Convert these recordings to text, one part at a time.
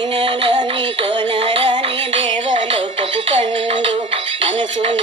తినరాని కొనరని దేవలోకపు పండు. మనసున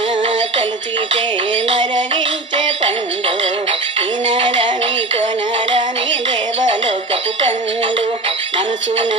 తలచితే మరగించే పండు. తినరాని కొనరని దేవలోకపు పండు. మనసున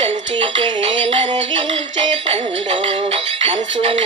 తలచితే మరగించే పండు. మనసున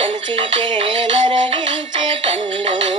తలచితే మరగించే పండు.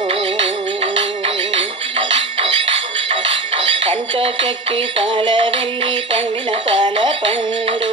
ಕಂಚಕ್ಕೆ ತಾಲವೆಲ್ಲಿ ಕಣ್ಣಿನ ತಾಲ ಪಂಡು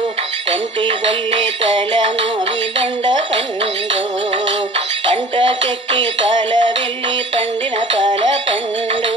ಗೊಲ್ಲೆ ತಲ ಮಾವಿ ಬಂಡ ಪಂಡು ಕಂಟಕ್ಕೆ ತಾಲವೆಲ್ಲಿ ಪಂಡಿನ ತಾಲ ಪಂಡು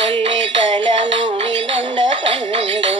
ಗೊಲ್ಲೆ ತಲ ಮಾವಿ ಬಂಡ ಪಂಡು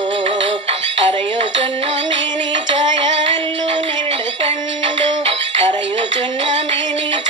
ಅರೆಯೋಚನ್ನು ಮೇನಿ ಛಾಯ ಅಲ್ಲು ನೆರಡು ಪಂಡು ಅರೆಯೋಚನ್ನು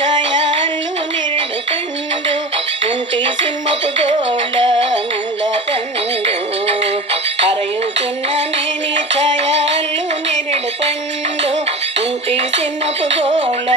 ఛాయాలు నిరుడు కండు ఉంటి సింహపు గోళ్ళ ముళ్ళ పండు. అరయుతున్న నేని ఛాయాలు నిరుడు పండు ఉంటి సింహపు గోళ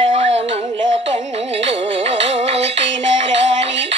ముళ్ళ పండు. తినరాని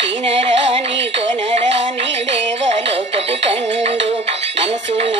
తినరాని కొనరాని దేవలోకపు పండు. మనసున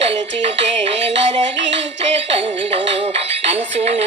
తలచితే మరగించే పండు. మనసున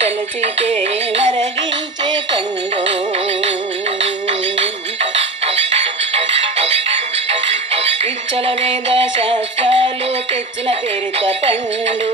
తలచితే మరగించే పండు ఇచ్చల వేద శాస్త్రాలు తెచ్చిన పేరిత పండు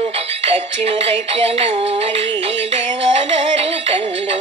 దక్షిణ దైత్యమారి దేవదారు పండు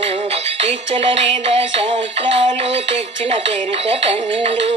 ఇచ్చల వేద శాస్త్రాలు తెచ్చిన పేరిత పండు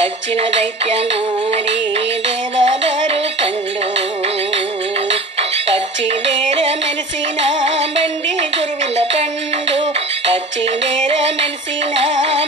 దక్షిణ దైత్యమారి దేవదారు పండు పచ్చిదేర మెలిసిన బండి గురువిల్ల పండు. పచ్చి నేర మెలిసిన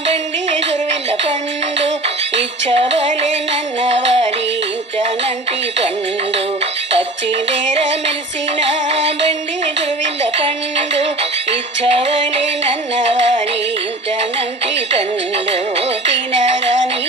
బండి గురువిల్ల పండు. ఇచ్చవలే నన్న వారి ఇంటనంటి పండు. పచ్చి నేర మెలిసిన బండి గురువిల్ల పండు. ఇచ్చవలే నన్న వారి ఇంటనంటి పండు. తినరాని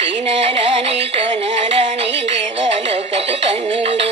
తినరాని కొనరాని దేవలోకపు పండు.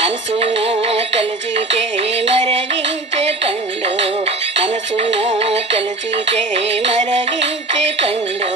మనసున కలిసితే మరగించే పండు. మనసున కలిసితే మరగించే పండు.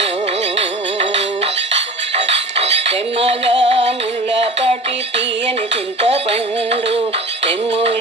తెమ్మగా ముళ్ళ పాటి తీయని చింత పండు. తెమ్ముల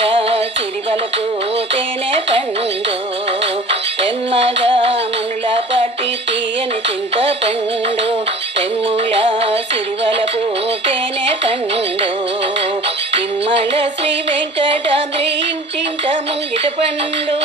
సిరివలకు తేనె పండు. తెమ్మగా మునుల పాటి తీయని చింత పండు. తెమ్ముల సిరివలకు తేనె పండు. తిమ్మల శ్రీ వెంకటాద్రి ఇంటింట ముంగిట పండు.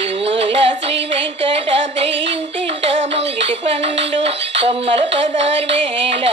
ఇమ్ముల శ్రీ వెంకటాద్రి ఇంటింట ముంగిటి పండు. కొమ్మల పదారు వేల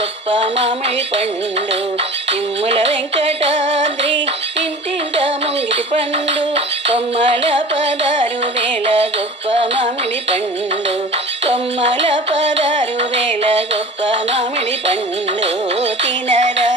గొప్ప మామిడి పండు. ఇమ్ముల వెంకటాద్రి ఇంటింట ముంగిటి పండు. కొమ్మల పదారు వేల గొప్ప మామిడి పండు. కొమ్మల పదారు వేల గొప్ప మామిడి పండు. తినరా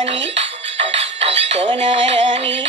కొనరాని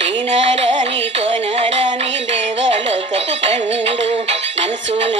తినారాని కొనరాని దేవలోకపు పండు. మనసున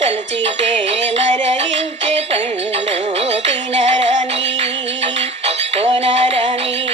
తలచితే మరగించే పండు. తినారాని కొనరాని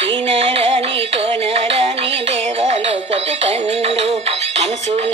తినారాని కొనరాని దేవలోకపు పండు. మనసున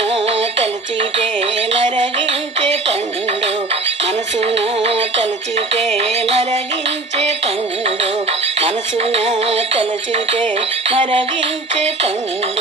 తలచితే మరగి తలచితే మరగించే పండు. మనసున తలచితే మరగించే పండు.